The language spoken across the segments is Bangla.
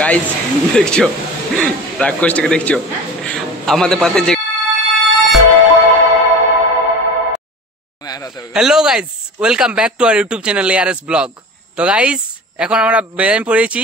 গাইজ দেখছ? রাক্ষসটাকে দেখছ? আমাদের পাতে যে hello guys welcome back to our YouTube channel ARS blog তো গাইজ এখন আমরা বেরাই পড়েছি।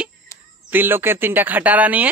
তিন লোকের তিনটা খাটারা নিয়ে।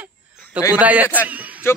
তো কোথায় যাচ্ছি? চুপ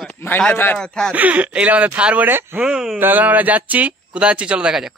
এইটা আমাদের থার বলে তো এখন আমরা যাচ্ছি। কোথায় যাচ্ছি? চলো দেখা যাক।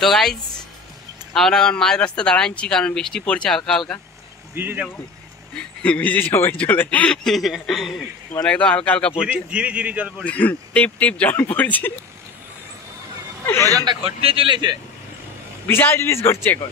তো গাইজ আমরা এখন মাঝ রাস্তায় দাঁড়াচ্ছি কারণ বৃষ্টি পড়ছে হালকা হালকা। ভিজে যাব। ভিজে সবাই চলে। মানে একদম হালকা হালকা পড়ছে। ধীরে ধীরে জল পড়েছে। টিপ টিপ জল পড়ছে। ওজনটা ঘটতে চলেছে। বিশাল জিনিস ঘটছে এখন।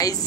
গাইজ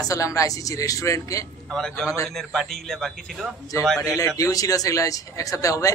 আসলে আমরা এসেছি রেস্টুরেন্টকে আমার জন্মদিনের পার্টি গুলো বাকি ছিল। যে সবাই পার্টিগুলো ডিউ ছিল সেগুলো একসাথে হবে।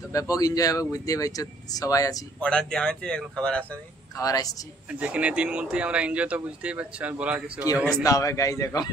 তো ব্যাপক এনজয় হবে বুঝতেই পারছো সবাই আছি অর্ডার দেওয়া হয়েছে এখন খাবার আসেনি খাবার আসছি যেখানে তিন মূর্তি আমরা এনজয় তো বুঝতেই পারছি আর বলার কিছু কি হবে না। অবস্থা হবে গাইজ এখন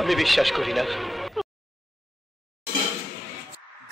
আমি বিশ্বাস করি না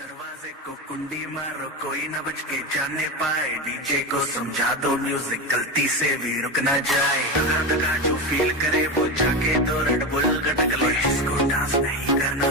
दरवाजे को कुंडी मारो कोई ना बच के जाने पाए डीजे को समझा दो म्यूजिक गलती से भी रुक ना जाए दगा दगा जो फील करे वो जाके तो रेड बुल गटक ले जिसको डांस नहीं करना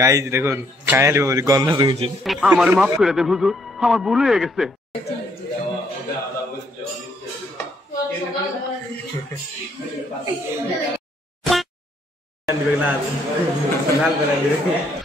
গাইজ দেখুন খায়ালি গন্ধ শুনছে। আমার মাফ করে দেন হুজুর আমার ভুল হয়ে গেছে।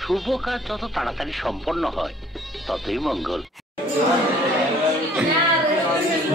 শুভ কাজ যত তাড়াতাড়ি সম্পন্ন হয় ততই মঙ্গল।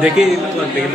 দেখি দেখল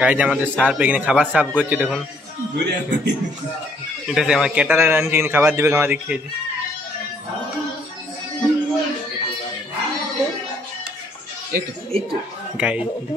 গাইজ আমাদের সার্ফ এখানে খাবার সার্ভ করছে দেখুন। এটা আমার ক্যাটারার আনছে এখানে খাবার দিবে আমাদের খেয়েছে গাই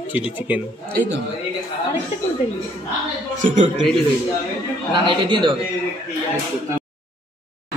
চিলি চিকেন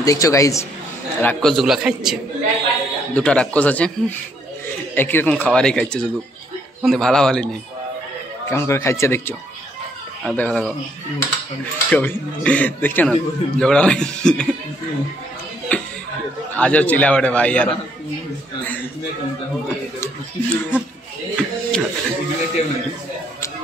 দেখছ গাইজ রাক্ষস যেগুলো খাচ্ছে দুটো রাক্ষস আছে। একই রকম খাবারই খাইছে শুধু। মানে ভালো ভালো নেই। কেমন করে খাচ্ছে দেখছ? আর দেখো দেখো। কবি। দেখছ না? ঝগড়া আজও চিলা বটে ভাই আর।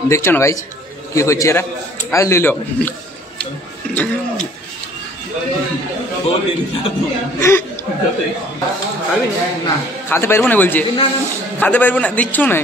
দেখছ না গাইজ কি করছে এরা? আর লিল খাতে পারব না বলছে। খাতে পারব না। দিচ্ছ না?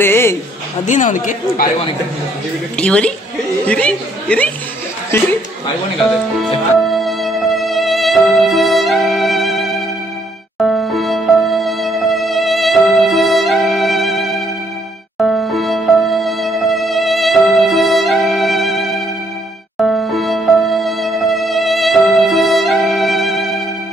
রে দিন আমাদেরকে ইরি? ইরি? ইরি? পারব না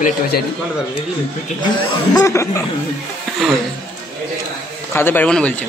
প্লেট বেচারি খাতে পারব না বলছে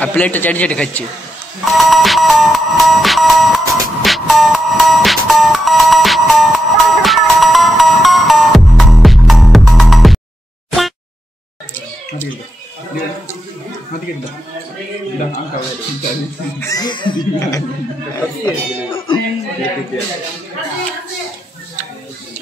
আর প্লেটটা চাটি চাটি খাচ্ছে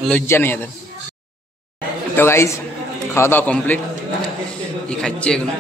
লজ্জা নেই এদের। তো গাইজ খাওয়া দাওয়া কমপ্লিট এই খাচ্ছে এগুলো?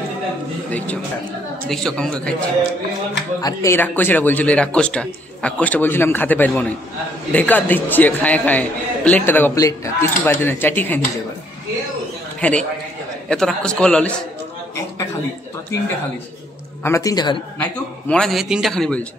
দেখছ? দেখছ কেমন করে খাচ্ছে? আর এই রাক্ষসটা বলছিল এই রাক্ষসটা। রাক্ষসটা বলছিলাম খাতে পারব না। ঢেকা দিচ্ছে খায় খায়। প্লেটটা দেখো প্লেটটা কিছু বাজে না চাটি খাই দিয়েছে এবার হ্যাঁ রে এত রাক্ষস কল ললিস? একটা খালি তিনটে খালি আমরা তিনটা খালি। নাই তো? মনে হয় তিনটা খালি বলছে।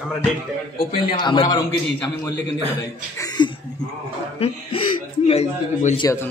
আমরা ডেটটা ওপেনলি আমার আমার অঙ্কে দিয়েছি আমি মরলে বলছি এখন।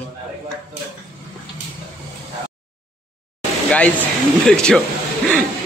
গাইজ দেখছ?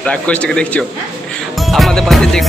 রাক্ষসটাকে দেখছ? আমাদের পাশে যে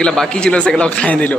যেগুলো বাকি ছিল সেগুলো খাই দিল।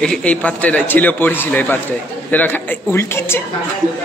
এই- এই পাত্রটা ছিল পড়েছিল এই পাত্রটায় এই উল্কিচ্ছে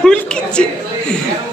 উল্কিচ্ছে।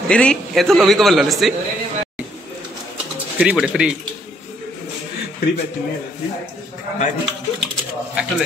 এরে এত লবি কবার লড়িস তুই ফ্রি পড়ে ফ্রি ফ্রি একটা দে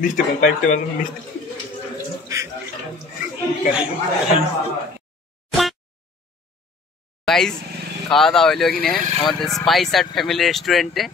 মিষ্টি পাল পাইপটা পাল মিষ্টি গাইজ খাওয়া দাওয়া হইলো কিনে আমাদের স্পাইস আর্ট ফ্যামিলি রেস্টুরেন্টে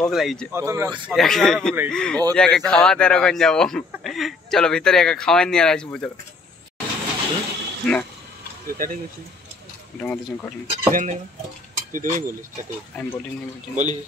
ভোগ লাগিয়েছে একে খাওয়াতে এখন যাব। চলো ভিতরে একে খাওয়াই নিয়ে আসব চলো। না। আমাদের জন্য করেন তুই তুমি বলিস আমি বলিনি বলিস।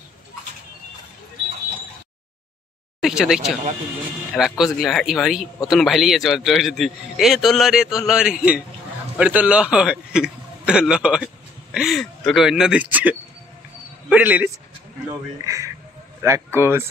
দেখছ দেখছ? রাক্ষসগুলা এবারই অতন ভালি গেছে যদি এ তোর ল রে তোর ল রে। ওরে তোর ল তোর ল তোকে অন্য দিচ্ছে। বেড়ে লিরিস রাক্ষস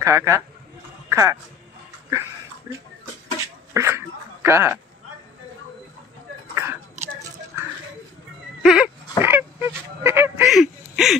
খা খা খা খা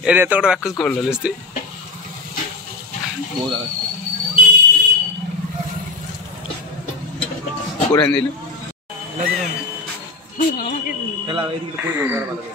এর এত বড় রাক্ষস করল লিস তুই করে দিল খেলা এইদিকে পড়বে ভালো করে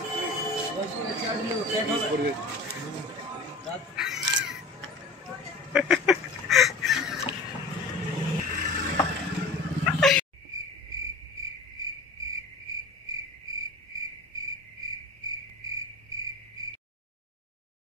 পড়বে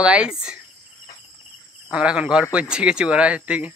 গাইস আমরা এখন ঘর পৌঁছে গেছি ওরা থেকে।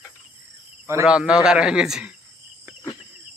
পুরো অন্ধকার হয়ে গেছে।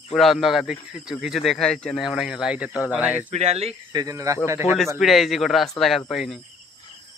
পুরো অন্ধকার দেখছি কিছু দেখা যাচ্ছে না আমরা লাইটের তলা দাঁড়ায় আছি। স্পিডে আলি সেই জন্য রাস্তা ফুল স্পিডে আইছি গোটা রাস্তা দেখাতে পাইনি।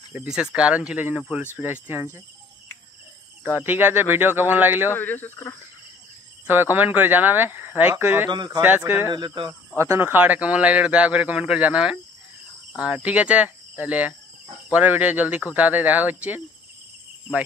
এটা বিশেষ কারণ ছিল জন্য ফুল স্পিডে আসতে হয়েছে। তো ঠিক আছে ভিডিও কেমন লাগল? সবাই কমেন্ট করে জানাবে লাইক করবে শেয়ার করবে। তো। অতনু খাওয়াটা কেমন লাগল একটু দয়া করে কমেন্ট করে জানাবেন আর ঠিক আছে তাহলে পরের ভিডিও জলদি খুব তাড়াতাড়ি দেখা হচ্ছে। বাই